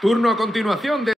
Turno a continuación de...